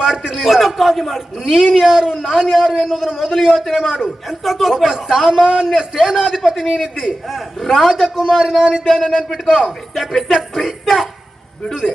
ಮಾಡಿದ್ದು. ನೀನ್ ಯಾರು ನಾನ್ ಯಾರು ಎನ್ನುವುದನ್ನು ಮೊದಲು ಯೋಚನೆ ಮಾಡು. ಎಂತದ್ದು ಒಬ್ಬ? ಸಾಮಾನ್ಯ ಸೇನಾಧಿಪತಿ ನೀನಿದ್ದಿ. ಹಾ. ರಾಜಕುಮಾರಿ ನಾನಿದ್ದೇನೆ ನೆನ್ಪಿಟ್ಕೋ. ಬಿಟ್ಟೆ ಬಿಟ್ಟೆ ಬಿಟ್ಟೆ ಬಿಡುದೆ.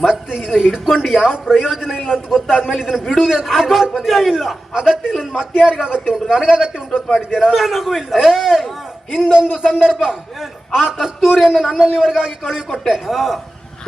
ಮತ್ತೆ ಇದನ್ನ ಹಿಡ್ಕೊಂಡು ಯಾವ ಪ್ರಯೋಜನ ಇಲ್ಲ ಅಂತ ಗೊತ್ತಾದ್ಮೇಲೆ ಇದನ್ನ ಬಿಡುದೆ ಅಂತ ಅಗತ್ಯ ಇಲ್ಲ. ಅಗತ್ಯ ಇಲ್ಲ ಮತ್ತೆ ಯಾರಿಗೆ ಅಗತ್ಯ ಉಂಟು? ನನಗೆ ಅಗತ್ಯ ಉಂಟು ಅಂತ ಮಾಡಿದ್ದೀರಾ? ನನಗೂ ಇಲ್ಲ. ಏಯ್ ಹಿಂದೊಂದು ಸಂದರ್ಭ. ಏನು? ಆ ಕಸ್ತೂರಿಯನ್ನು ನನ್ನಲ್ಲಿವರೆಗಾಗಿ ಕಳುಹಿಕೊಟ್ಟೆ ಹಾ.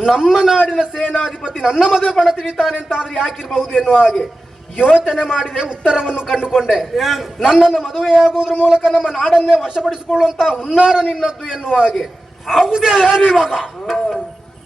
ನಮ್ಮ ನಾಡಿನ ಸೇನಾಧಿಪತಿ ನನ್ನ ಮದುವೆ ಪಣ ತಿಳಿತಾನೆ ಅಂತ ಆದ್ರೆ ಯಾಕಿರಬಹುದು ಎನ್ನುವ ಹಾಗೆ ಯೋಚನೆ ಮಾಡಿದೆ ಉತ್ತರವನ್ನು ಕಂಡುಕೊಂಡೆ. ನನ್ನನ್ನು ಮದುವೆಯಾಗುವುದ್ರ ಮೂಲಕ ನಮ್ಮ ನಾಡನ್ನೇ ವಶಪಡಿಸಿಕೊಳ್ಳುವಂತ ಹುನ್ನಾರ ನಿನ್ನದ್ದು ಎನ್ನುವ ಹಾಗೆ. ಹೌದೇ ಇವಾಗ.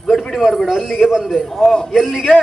ಗಡ್ಬಿಡಿ ಮಾಡಬೇಡ ಅಲ್ಲಿಗೆ ಬಂದೆ. ಎಲ್ಲಿಗೆ?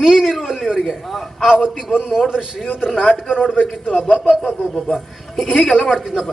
ನೀನಿರು ಅಲ್ಲಿವರಿಗೆ. ಆ. ಹೊತ್ತಿಗೆ ಬಂದು ನೋಡಿದ್ರೆ ಶ್ರೀಯುತರ ನಾಟಕ ನೋಡ್ಬೇಕಿತ್ತು. ಅಬ್ಬಬ್ಬಬ್ಬಬ್ಬಬ್ಬ ಹೀಗೆಲ್ಲ ಮಾಡ್ತಿದ್ನಪ್ಪ.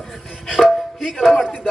ಹೀಗೆಲ್ಲ ಮಾಡ್ತಿದ್ದ.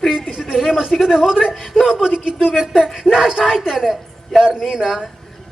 ಪ್ರೀತಿಸಿದ ಹೇಮ ಸಿಗದೆ ಹೋದ್ರೆ ನಾ ಬದುಕಿದ್ದು ವ್ಯರ್ಥ ನಾಶ ಆಯ್ತೇನೆ ಯಾರು ನೀನಾ?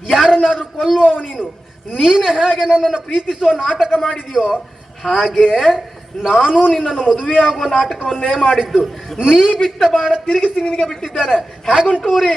ಯಾರನ್ನಾದ್ರೂ ಕೊಲ್ಲುವವ ನೀನು? ನೀನು ಹೇಗೆ ನನ್ನನ್ನು ಪ್ರೀತಿಸುವ ನಾಟಕ ಮಾಡಿದೆಯೋ ಹಾಗೆ ನಾನು ನಿನ್ನನ್ನು ಮದುವೆಯಾಗುವ ನಾಟಕವನ್ನೇ ಮಾಡಿದ್ದು. ನೀ ಬಿಟ್ಟ ಬಾಣ ತಿರುಗಿಸಿ ನಿನಗೆ ಬಿಟ್ಟಿದ್ದೇನೆ. ಹೇಗುಂಟು ಊರಿ?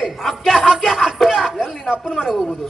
ನಿನ್ನ ಅಪ್ಪನ ಮನೆಗೆ ಹೋಗುದು?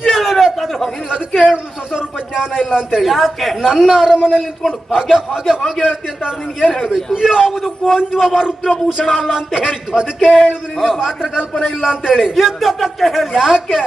ನಿನಗೆ ಅದಕ್ಕೆ ಹೇಳುದು ಸ್ವಸ್ವರೂಪ ಜ್ಞಾನ ಇಲ್ಲ ಅಂತ ಹೇಳಿ ಯಾಕೆ? ನನ್ನ ಅರಮನೆಯಲ್ಲಿ ನಿಂತ್ಕೊಂಡು ಹಾಗೆ ಹಾಗೆ ಹಾಗೆ ಹೇಳ್ತಿ ಅಂತ ನಿನ್ಗೆ ಏನ್ ಹೇಳ್ಬೇಕು? ಯಾವುದು ಕೊಂಜುವ ರುದ್ರಭೂಷಣ ಅಲ್ಲ ಅಂತ ಹೇಳಿದ್ದು. ಅದಕ್ಕೆ ಹೇಳುದು ನಿಮ್ಗೆ ಪಾತ್ರ ಕಲ್ಪನೆ ಇಲ್ಲ ಅಂತ ಹೇಳಿ ಯುದ್ಧಕ್ಕೆ ಹೇಳಿ ಯಾಕೆ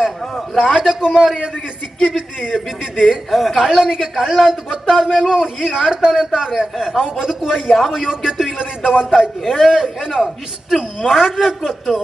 ರಾಜಕುಮಾರಿ ಎದುರಿಗೆ ಸಿಕ್ಕಿ ಬಿದ್ದಿ ಬಿದ್ದಿದ್ದಿ ಕಳ್ಳನಿಗೆ ಕಳ್ಳ ಅಂತ ಗೊತ್ತಾದ ಮೇಲೂ ಅವನು ಹೀಗೆ ಆಡ್ತಾನೆ ಅಂತ ಆದ್ರೆ ಅವನು ಬದುಕುವ ಯಾವ ಯೋಗ್ಯತೆ ಇಲ್ಲದೆ ಇದ್ದವಂತಾಯ್ತು. ಏನೋ ಏನು? ಇಷ್ಟು ಮಾಡ್ಲಿಕ್ಕೆ ಗೊತ್ತು.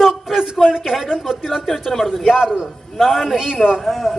ತಪ್ಪಿಸ್ಕೊಳ್ಳಿಕ್ಕೆ ಹೇಗಂತ ಗೊತ್ತಿಲ್ಲ ಅಂತ ಯೋಚನೆ ಮಾಡಿದ್ರು. ಯಾರು? ನಾನು. ನೀನು?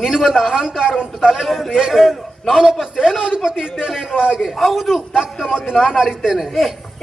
ನಿನಗೊಂದು ಅಹಂಕಾರ ಉಂಟು ತಲೆಯಲ್ಲಿ ಉಂಟು ಹೇಗೆ ನಾನೊಬ್ಬ ಸೇನಾಧಿಪತಿ ಇದ್ದೇನೆ ಎನ್ನುವ ಹಾಗೆ. ಹೌದು. ತಕ್ಕ ಮತ್ತು ನಾನು ಅರಿತೇನೆ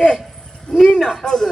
ಏ ನೀನ? ಹೌದು.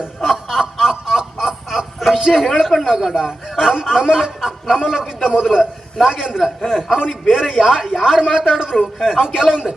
ವಿಷಯ ಹೇಳ್ಕೊಂಡ್ ನಗಡ ನಮ್ಮ ನಮ್ಮಲ್ಲ ನಮ್ಮಲ್ಲೊಬ್ಬಿದ್ದ ಮೊದಲ ನಾಗೇಂದ್ರ. ಅವನಿಗೆ ಬೇರೆ ಯಾ ಯಾರು ಮಾತಾಡಿದ್ರು ಅವ್ನ್ ಕೆಲವೊಂದು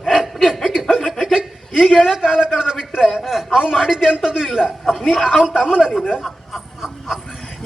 ಹೀಗೆ ಹೇಳೇ ಕಾಲ ಕಳೆದ ಬಿಟ್ರೆ ಅವ್ನು ಮಾಡಿದ್ದೆ ಅಂತದ್ದು ಇಲ್ಲ. ನೀ ಅವನ್ ತಮ್ಮನ ನೀನು?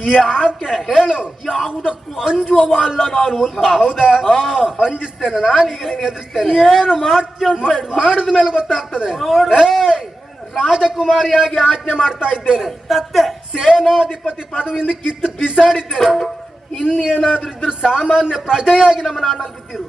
ಯಾಕೆ? ಹೇಳು. ಯಾವುದಕ್ಕೂ ಅಂಜುವವ ಅಲ್ಲ ನಾನು ಅಂತ. ಹೌದಾ. ಅಂಜಿಸ್ತೇನೆ ನಾನೀಗ ನೀನು ಎದುರಿಸ್ತೇನೆ. ಏನು ಮಾಡ್ತೀಯ ಮಾಡಿದ ಮೇಲೆ ಗೊತ್ತಾಗ್ತದೆ. ರಾಜಕುಮಾರಿಯಾಗಿ ಆಜ್ಞೆ ಮಾಡ್ತಾ ಇದ್ದೇನೆ. ತತ್ತೆ. ಸೇನಾಧಿಪತಿ ಪದವಿಯಿಂದ ಕಿತ್ತು ಬಿಸಾಡಿದ್ದೇನೆ. ಇನ್ನೇನಾದ್ರೂ ಇದ್ರೂ ಸಾಮಾನ್ಯ ಪ್ರಜೆಯಾಗಿ ನಮ್ಮ ನಾಡಲ್ಲಿ ಬಿದ್ದಿರು!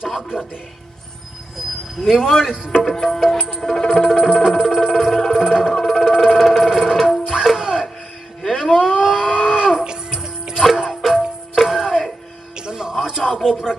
ಜಾಗ್ರತೆ. ನಿವಾಳಿಸು.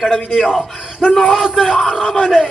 ಕೆಡವಿದೆಯಾ? ನನ್ನ ಆಸೆ ಅರಮನೆ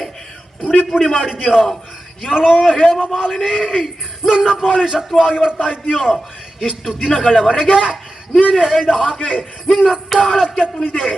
ಪುಡಿ ಪುಡಿ ಮಾಡಿದ್ಯೋ? ಎಲ್ಲೋ ಹೇಮ ಮಾಲಿನಿ ನನ್ನ ಪಾಲಿ ಶತ್ರುವಾಗಿ ಬರ್ತಾ ಇದ್ದೀಯೋ? ಇಷ್ಟು ದಿನಗಳವರೆಗೆ ನೀನೇ ಹೇಳಿದ ಹಾಗೆ ನಿನ್ನ ತಾಳಕ್ಕೆ ಕುಣಿದೆ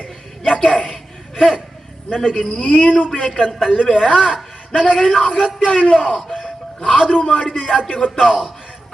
ಯಾಕೆ? ನನಗೆ ನೀನು ಬೇಕಂತಲ್ವೇ? ನನಗೆ ಇನ್ನು ಅಗತ್ಯ ಇಲ್ಲ. ಆದ್ರೂ ಮಾಡಿದೆ ಯಾಕೆ ಗೊತ್ತಾ?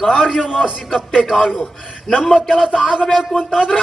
ಕಾರ್ಯವಾಸಿ ಕತ್ತೆ ಕಾಲು ನಮ್ಮ ಕೆಲಸ ಆಗಬೇಕು ಅಂತಾದ್ರೆ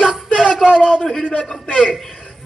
ಕತ್ತೆ ಕಾಲಾದ್ರೂ ಹಿಡಿಬೇಕಂತೆ.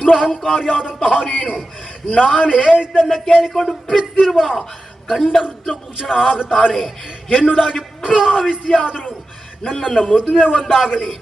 ದುರಹಂಕಾರಿಯಾದಂತಹ ನೀನು. ನಾನು ಹೇಳಿದ್ದನ್ನ ಕೇಳಿಕೊಂಡು ಬಿದ್ದಿರುವ ಗಂಡ ರುದ್ರಭೂಷಣ ಆಗುತ್ತಾನೆ ಎನ್ನುವುದಾಗಿ ಭಾವಿಸಿ ಆದರೂ ನನ್ನನ್ನು ಮದುವೆ ಒಂದಾಗಲಿ,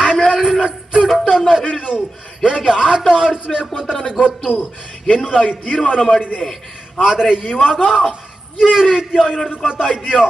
ಆಮೇಲೆ ನಿನ್ನ ಚುಟ್ಟನ್ನ ಹಿಡಿದು ಹೇಗೆ ಆಟ ಆಡಿಸಬೇಕು ಅಂತ ನನಗೆ ಗೊತ್ತು ಎನ್ನುವುದಾಗಿ ತೀರ್ಮಾನ ಮಾಡಿದೆ. ಆದರೆ ಇವಾಗ ಈ ರೀತಿಯಾಗಿ ನಡೆದುಕೊಳ್ತಾ ಇದ್ದೀಯೋ?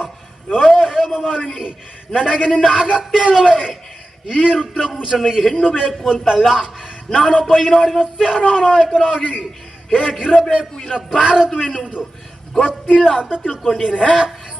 ಓ ಹೇಮಮಾಲಿನಿ, ನನಗೆ ನಿನ್ನ ಅಗತ್ಯ ಇಲ್ಲವೇ? ಈ ರುದ್ರಭೂಷಣಿಗೆ ಹೆಣ್ಣು ಬೇಕು ಅಂತಲ್ಲ ನಾನೊಬ್ಬ ಈ ನಾಡಿನ ಸೇನಾ ನಾಯಕನಾಗಿ ಹೇಗಿರಬೇಕು ಇರಬಾರದು ಎನ್ನುವುದು ಗೊತ್ತಿಲ್ಲ ಅಂತ ತಿಳ್ಕೊಂಡೇನೆ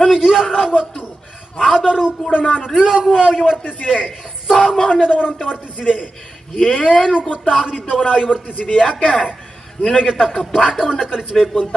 ನನಗೆ ಎಲ್ಲ ಗೊತ್ತು. ಆದರೂ ಕೂಡ ನಾನು ಲಘುವಾಗಿ ವರ್ತಿಸಿದೆ. ಸಾಮಾನ್ಯದವರಂತೆ ವರ್ತಿಸಿದೆ. ಏನು ಗೊತ್ತಾಗದಿದ್ದವನಾಗಿ ವರ್ತಿಸಿದೆ. ಯಾಕೆ? ನಿನಗೆ ತಕ್ಕ ಪಾಠವನ್ನು ಕಲಿಸಬೇಕು ಅಂತ.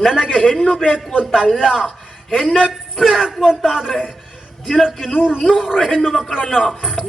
ನನಗೆ ಹೆಣ್ಣು ಬೇಕು ಅಂತ ಅಲ್ಲ ಹೆಣ್ಣೆ ಬೇಕು ಅಂತ ಆದ್ರೆ ದಿನಕ್ಕೆ ನೂರು ನೂರು ಹೆಣ್ಣು ಮಕ್ಕಳನ್ನ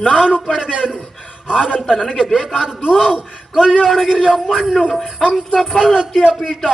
ನಾನು ಪಡೆದೇನು? ಹಾಗಂತ ನನಗೆ ಬೇಕಾದದ್ದು ಕಲ್ಯಾಣಗಿರಿಯ ಮಣ್ಣು, ಹಂಸ ಪಲ್ಲಕ್ಕಿಯ ಪೀಠ.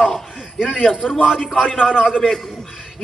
ಇಲ್ಲಿಯ ಸರ್ವಾಧಿಕಾರಿ ನಾನು ಆಗಬೇಕು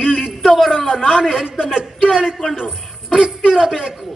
ಇಲ್ಲಿದ್ದವರೆಲ್ಲ ನಾನು ಹೇಳಿದ್ದನ್ನ ಕೇಳಿಕೊಂಡು ಬಿತ್ತಿರಬೇಕು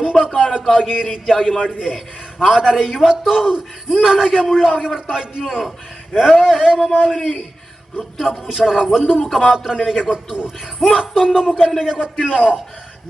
ಎಂಬ ಕಾರಣಕ್ಕಾಗಿ ಈ ರೀತಿಯಾಗಿ ಮಾಡಿದೆ. ಆದರೆ ಇವತ್ತು ನನಗೆ ಮುಳ್ಳಾಗಿ ಬರ್ತಾ ಇದ್ದೀಯೋ? ಏ ಹೇಮಮಾಲಿನಿ ರುದ್ರಭೂಷಣರ ಒಂದು ಮುಖ ಮಾತ್ರ ನಿನಗೆ ಗೊತ್ತು. ಮತ್ತೊಂದು ಮುಖ ನಿನಗೆ ಗೊತ್ತಿಲ್ಲ.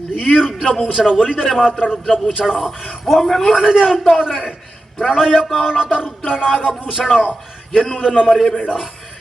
ಈ ರುದ್ರಭೂಷಣ ಒಲಿದರೆ ಮಾತ್ರ ರುದ್ರಭೂಷಣ. ಒಮ್ಮೆ ಅಂತ ಅಂತಾದ್ರೆ ಪ್ರಳಯ ಕಾಲದ ರುದ್ರನಾಗಭೂಷಣ ಎನ್ನುವುದನ್ನು ಮರೆಯಬೇಡ.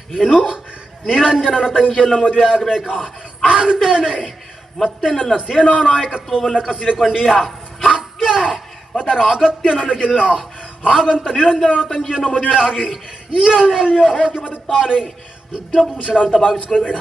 ಏನು? ನಿರಂಜನನ ತಂಗಿಯನ್ನ ಮದುವೆ ಆಗಬೇಕಾ? ಆಗುತ್ತೇನೆ. ಮತ್ತೆ ನನ್ನ ಸೇನಾ ನಾಯಕತ್ವವನ್ನು ಕಸಿದುಕೊಂಡೀಯ? ಹಕ್ಕೆ! ಅದರ ಅಗತ್ಯ ನನಗಿಲ್ಲ. ಹಾಗಂತ ನಿರಂಜನ ತಂಗಿಯನ್ನು ಮದುವೆ ಆಗಿ ಎಲ್ಲೆಲ್ಲಿಯೋ ಹೋಗಿ ಬದುಕ್ತಾನೆ. ರುದ್ರಭೂಷಣ ಅಂತ ಭಾವಿಸ್ಕೊಳ್ಬೇಡ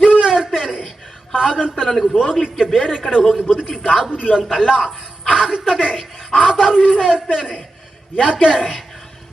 ಇಲ್ಲೇ ಇರ್ತೇನೆ. ಹಾಗಂತ ನನಗೆ ಹೋಗ್ಲಿಕ್ಕೆ ಬೇರೆ ಕಡೆ ಹೋಗಿ ಬದುಕಲಿಕ್ಕೆ ಆಗುದಿಲ್ಲ ಅಂತಲ್ಲ ಆಗುತ್ತದೆ ಆದರೂ ಇಲ್ಲೇ ಇರ್ತೇನೆ. ಯಾಕೆ?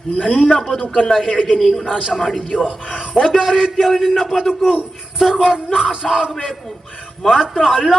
ನನ್ನ ಬದುಕನ್ನ ಹೇಗೆ ನೀನು ನಾಶ ಮಾಡಿದ್ಯೋ? ಅದೇ ರೀತಿಯಲ್ಲಿ ನಿನ್ನ ಬದುಕು ಸರ್ವನಾಶ ಆಗಬೇಕು. ಮಾತ್ರ ಅಲ್ಲ,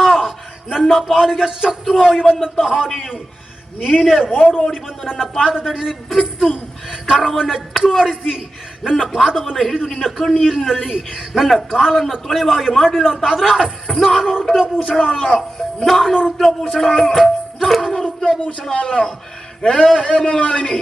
ನನ್ನ ಪಾಲಿಗೆ ಶತ್ರುವಾಗಿ ಬಂದಂತಹ ನೀನು. ನೀನೇ ಓಡೋಡಿ ಬಂದು ನನ್ನ ಪಾದದಡಿಯಲ್ಲಿ ಬಿದ್ದು ಕರವನ್ನ ಜೋಡಿಸಿ ನನ್ನ ಪಾದವನ್ನು ಹಿಡಿದು ನಿನ್ನ ಕಣ್ಣೀರಿನಲ್ಲಿ ನನ್ನ ಕಾಲನ್ನ ತೊಳೆವಾಗಿ ಮಾಡಿಲ್ಲ ಅಂತ ನಾನು ರುದ್ರಭೂಷಣ ಅಲ್ಲ. ನಾನು ರುದ್ರಭೂಷಣ ಅಲ್ಲ. ನಾನು ರುದ್ರಭೂಷಣ ಅಲ್ಲ. ಏ ಹೇಮಮಾಲಿನಿ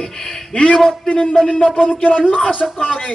ಇವತ್ತಿನಿಂದ ನಿನ್ನ ಬದುಕಿನ ನಾಶಕ್ಕಾಗಿ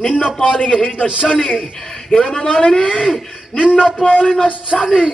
ನಿನ್ನ ಪಾಲಿಗೆ ಹಿಡಿದ ಶನಿ. ಹೇಮಮಾಲಿನಿ ನಿನ್ನ ಪಾಲಿನ ಶನಿ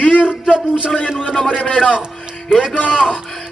ಈ ರುದ್ರಭೂಷಣ ಎನ್ನುವುದನ್ನು ಮರೆಯಬೇಡ ಈಗ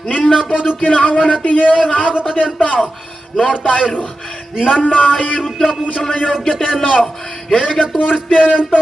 ನಿನ್ನ ಬದುಕಿನ ಅವನತಿ ಹೇಗಾಗುತ್ತದೆ ಅಂತ ನೋಡ್ತಾ ಇರು. ನನ್ನ ಈ ರುದ್ರಭೂಷಣ ಯೋಗ್ಯತೆಯನ್ನು ಹೇಗೆ ತೋರಿಸ್ತೇನೆ ಅಂತ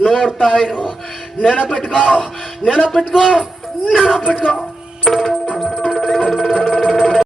ನೋಡ್ತಾ ಇರು. ನೆನಪಿಟ್ಕೋ ನೆನಪಿಟ್ಕೋ ನೆನಪಿಟ್ಕೋ.